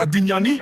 อภิญญานี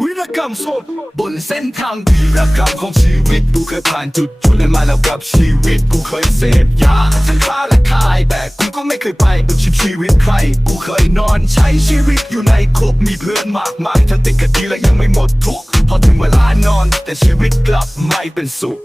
วิรกรรมสดบนเส้นทางวีรกรรมของชีวิตกูเคยผ่านจุดจุดนั้นมาแล้วกับชีวิตกูเคยเสพยาทั้งค้าและขายแต่กูก็ไม่เคยไปกับชีวิตใคร กูเคยนอนใช้ชีวิตอยู่ในคุกมีเพื่อนมากมายทั้งติดคดีและยังไม่หมดทุกพอถึงเวลานอน แต่ชีวิตกลับไม่เป็นสุข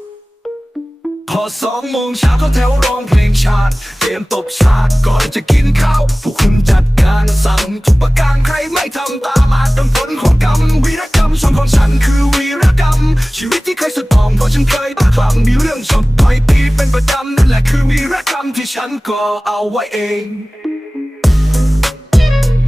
พอสองโมงเช้าเขาแถวร้องเพลงชาติ เตรียมตบฉากก่อนจะกินข้าว พวกคุณจัดการสั่งทุกประการใครไม่ทำตามอาจต้องผลของกรรม วีรกรรมส่วนของฉันคือวีรกรรม ชีวิตที่เคยสุดตองเพราะฉันเคยบ้าคลั่งมีเรื่องชดต่อยตีเป็นประจำนั่นแหละคือวีรกรรมที่ฉันก่อเอาไว้เอง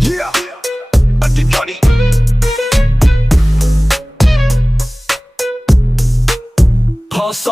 Yeah, I did Johnny.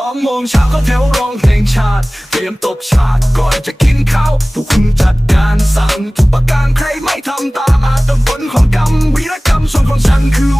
อสองโมงเช้าก็แถวร้องเพลงชาติ เตรียมตบฉากก่อนจะกินข้าวผู้คุมจัดการสั่งทุกประการใครไม่ทำตามอาจต้องผลของกรรมวีรกรรมส่วนของฉันคือ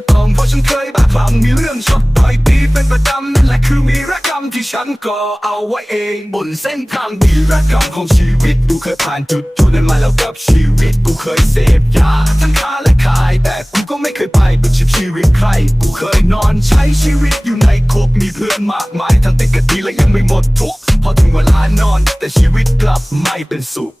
ที่ฉันก็เอาไว้เองบนเส้นทางดีรกรรมของชีวิตกูเคยผ่านจุดจุดนั้นมาแล้วกับชีวิตกูเคยเสพยาทั้งค้าและขายแต่กูก็ไม่เคยไปเป็นชีวิตใคร กูเคยนอนใช้ชีวิตอยู่ในคุกมีเพื่อนมากมายทั้งติดคดีและยังไม่หมดทุกข์พอถึงเวลานอน แต่ชีวิตกลับไม่เป็นสุข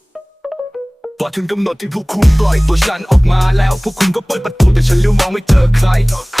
พอถึงกำหนดที่พวกคุณปล่อยตัวฉันออกมาแล้ว พวกคุณก็เปิดประตูแต่ฉันเลี้ยวมองไม่เจอใคร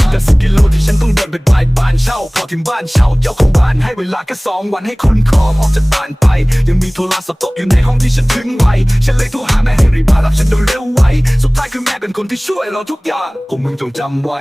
แต่สิบกิโลที่ฉันต้องเดินไปบ่ายบ้านเช่า พอถึงบ้านเช่าเจ้าของบ้านให้เวลาแค่สองวันให้คุณของออกจากบ้านไป ยังมีโทรศัพท์ตกอยู่ในห้องที่ฉันถึงไวฉันเลยโทรหาแม่ให้รีบมารับฉันโดยเร็วไว สุดท้ายคือแม่เป็นคนที่ช่วยเราทุกอย่างพวกมึงจงจำไว้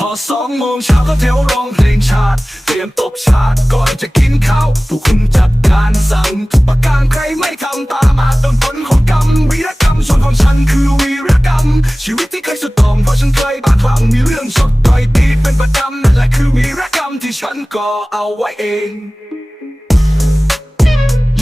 พอสองโมงเช้าก็แถวร้องเพลงชาติ เตรียมตบฉากก่อนจะกินข้าวพวกคุณจัดการสั่งทุกประการใครไม่ทำตามอาจโดนผลของกรรมวีรกรรมส่วนของฉันคือวีรกรรม ชีวิตที่เคยสุดตองเพราะฉันเคยบ้าคลั่งมีเรื่องชดต่อยตีเป็นประจำนั่นแหละคือวีรกรรมที่ฉันก่อเอาไว้เอง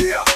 Yeah,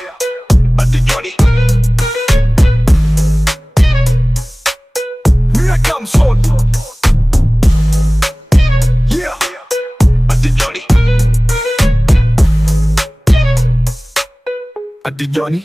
I did Johnny.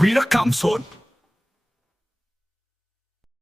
วีรกรรมโสด